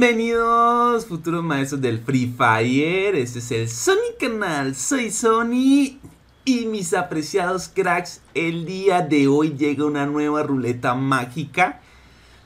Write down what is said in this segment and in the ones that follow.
Bienvenidos, futuros maestros del Free Fire. Este es el Sony Canal. Soy Sony. Y mis apreciados cracks, el día de hoy llega una nueva ruleta mágica.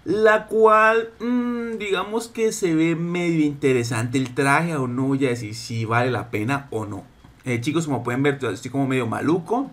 La cual, mmm, digamos que se ve medio interesante el traje o no. Voy a decir si vale la pena o no. Eh, chicos, como pueden ver, estoy como medio maluco.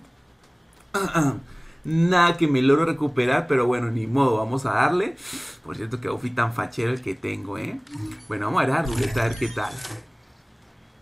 Nada que me logro recuperar, pero bueno, ni modo, vamos a darle. Por cierto, que outfit tan fachero el que tengo, ¿eh? Bueno, vamos a a ruleta a ver qué tal.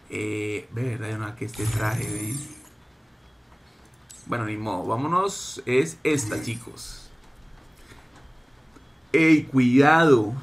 Eh, verdad, no, que este traje, ¿eh? Bueno, ni modo, vámonos. Es esta, chicos. ¡Ey, cuidado!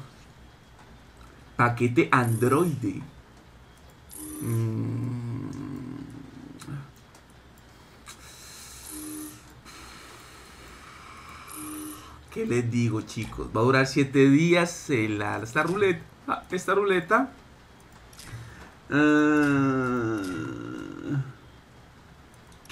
Paquete Android. Mmm ¿Qué les digo, chicos? Va a durar 7 días la, esta ruleta. Ah, esta ruleta. Ah,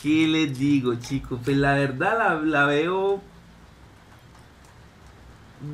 ¿Qué les digo, chicos? Pues la verdad la, veo...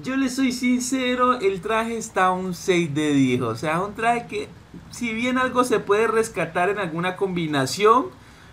Yo les soy sincero, el traje está un 6 de 10. O sea, un traje que, si bien algo se puede rescatar en alguna combinación,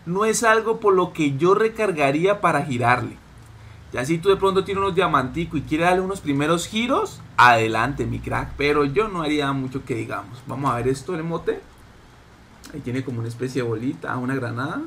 no es algo por lo que yo recargaría para girarle. Ya si tú de pronto tienes unos diamanticos y quieres darle unos primeros giros, adelante mi crack. Pero yo no haría mucho que digamos. Vamos a ver esto, el emote. Ahí tiene como una especie de bolita, una granada.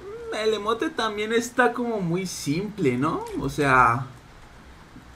Mm, el emote también está como muy simple, ¿no? O sea,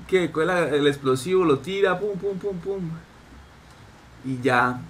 que el explosivo, lo tira, pum, pum, pum, pum. Y ya,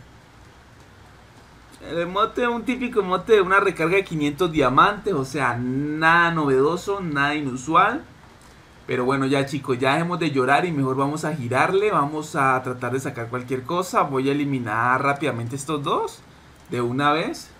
el emote, un típico emote de una recarga de 500 diamantes, o sea, nada novedoso, nada inusual. Pero bueno, ya chicos, ya dejemos de llorar y mejor vamos a girarle, vamos a tratar de sacar cualquier cosa. Voy a eliminar rápidamente estos dos de una vez.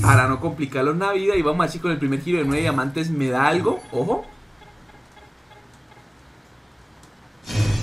Para no complicarlos la vida y vamos a ver si con el primer giro de 9 diamantes me da algo. Ojo.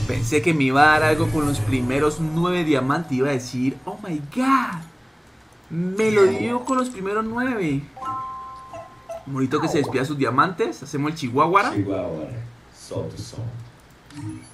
Pensé que me iba a dar algo con los primeros 9 diamantes. Iba a decir, oh my god. Me lo dio con los primeros nueve. Bonito que se despida sus diamantes. Hacemos el chihuahua.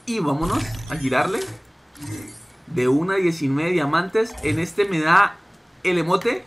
Y vámonos a girarle. De una a 19 diamantes. En este me da el emote.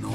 No.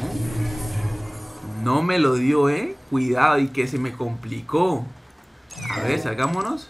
No me lo dio, eh. Cuidado y que se me complicó. A ver, salgámonos.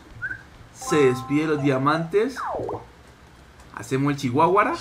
Se despide los diamantes. Hacemos el chihuahua.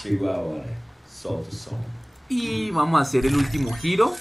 Y vamos a hacer el último giro.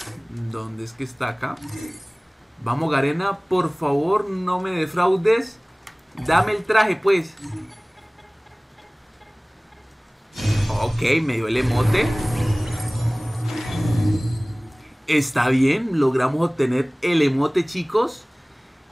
¿Dónde es que está acá? Vamos, Garena, por favor, no me defraudes. Dame el traje, pues. Ok, me dio el emote. Está bien, logramos obtener el emote, chicos.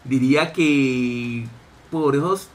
Diría que por esos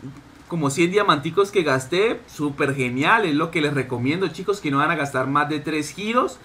como 100 diamanticos que gasté, súper genial, es lo que les recomiendo chicos, que no van a gastar más de 3 giros.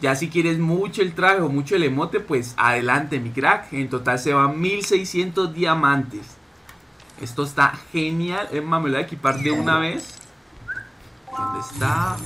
Ya si quieres mucho el traje o mucho el emote, pues adelante mi crack. En total se van 1600 diamantes. Esto está genial. Es más, me lo voy a equipar de una vez. ¿Dónde está?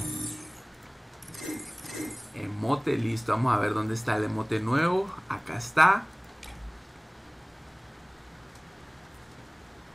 Emote, listo. Vamos a ver dónde está el emote nuevo. Acá está.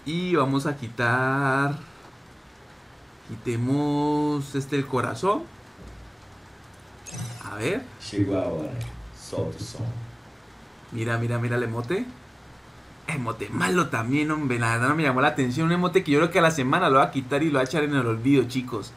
Y vamos a quitar... Quitemos este el corazón. A ver. Mira, mira, mira el emote. Emote malo también, hombre. La verdad no me llamó la atención. Un emote que yo creo que a la semana lo va a quitar y lo va a echar en el olvido, chicos.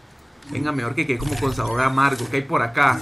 Venga, mejor que quede como con sabor amargo. que hay por acá?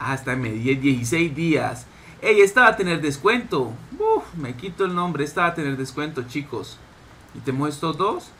Hasta me 10, 16 días. Ey, esta va a tener descuento. Uf, me quito el nombre. Esta va a tener descuento, chicos. Y tengo estos dos.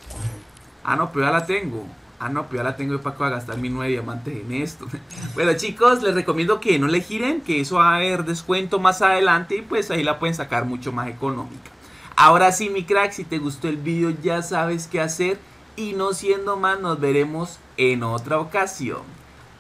Ah, no, pero ya la tengo. Ah, no, pero ya la tengo para gastar mis nueve diamantes en esto. bueno, chicos, les recomiendo que no le giren, que eso va a haber descuento más adelante y pues ahí la pueden sacar mucho más económica. Ahora sí, mi crack, si te gustó el video ya sabes qué hacer y no siendo más, nos veremos en otra ocasión.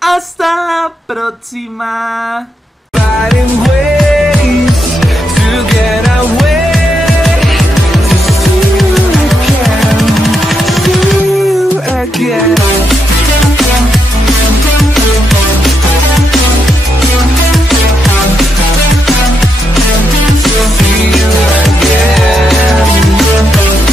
Hasta la próxima.